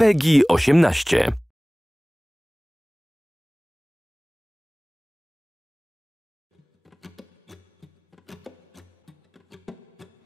PEGI 18.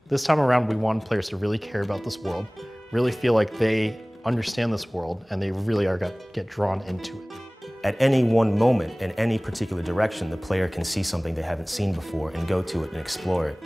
This time around, we want players to really care about this world, really feel like they understand this world, and they really are get, get drawn into it. At any one moment, in any particular direction, the player can see something they haven't seen before and go to it and explore it.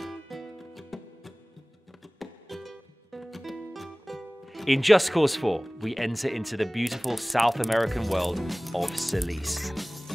In Just Cause 4, we enter into the beautiful South American world of Solís.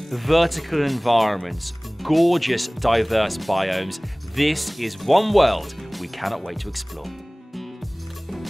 Vertical environments, gorgeous, diverse biomes. This is one world we cannot wait to explore.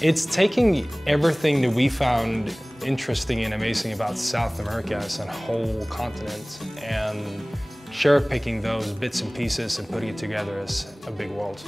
It's taking everything that we found interesting and amazing about South America as a whole continent and cherry picking those bits and pieces and putting it together as a big world.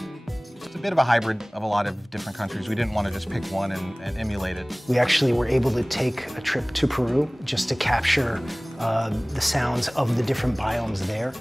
It's a bit of a hybrid of a lot of different countries. We didn't want to just pick one and, and emulate it. We actually were able to take a trip to Peru just to capture uh, the sounds of the different biomes there.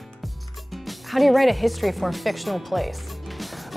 How do you write a history for a fictional place?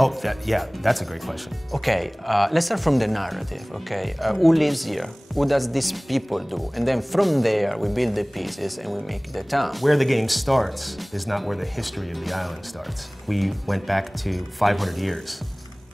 Oh, that, yeah, that's a great question. Okay, uh, let's start from the narrative, okay? Uh, who lives here? What does these people do? And then from there, we build the pieces and we make the town. Where the game starts is not where the history of the island starts. We went back to 500 years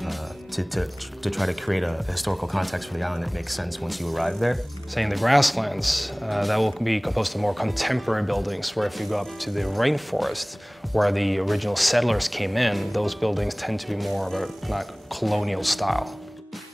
uh, to, to, to try to create a historical context for the island that makes sense once you arrive there. Say in the grasslands, uh, that will be composed of more contemporary buildings, where if you go up to the rainforest, where the original settlers came in, those buildings tend to be more of a like, colonial style.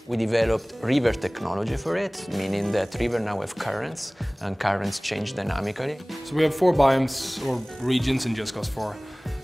We developed river technology for it, meaning that river now have currents, and currents change dynamically. So we have four biomes or regions in Just Cause 4.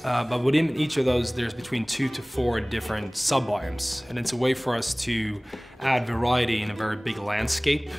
Uh, but within each of those, there's between two to four different sub-biomes. And it's a way for us to add variety in a very big landscape.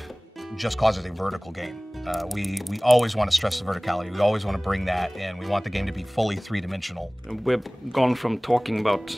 Just Cause is a vertical game. Uh, we, we always want to stress the verticality. We always want to bring that in. We want the game to be fully three-dimensional. We've gone from talking about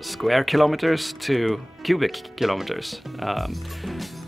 square kilometers to cubic kilometers, um,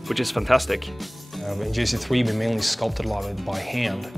which is fantastic. Um, in JC3, we mainly sculpted a lot of it by hand.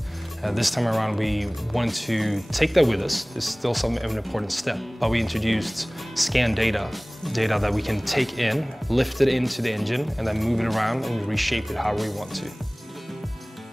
Uh, this time around, we want to take that with us. It's still some an important step, but we introduced scan data, data that we can take in, lift it into the engine, and then move it around and reshape it however we want to.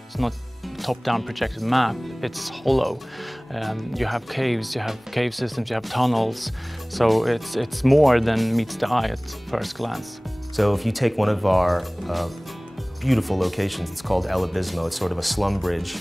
It's not top-down projected map, it's hollow. Um, you have caves, you have cave systems, you have tunnels, so it's, it's more than meets the eye at first glance. So if you take one of our uh, beautiful locations, it's called El Abismo, it's sort of a slum bridge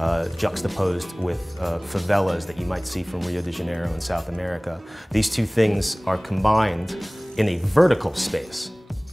uh, juxtaposed with uh, favelas that you might see from Rio de Janeiro in South America. These two things are combined in a vertical space.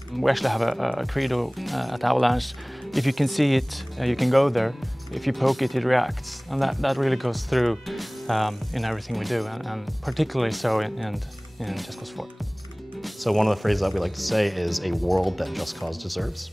We actually have a, a credo uh, at Avalanche. If you can see it, uh, you can go there. If you poke it, it reacts. And that, that really goes through um, in everything we do, and, and particularly so in, in, in Just Cause 4. So one of the phrases that we like to say is a world that Just Cause deserves.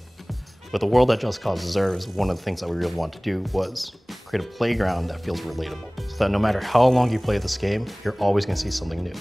With the world that Just Cause deserves, one of the things that we really want to do was create a playground that feels relatable. So that no matter how long you play this game, you're always gonna see something new.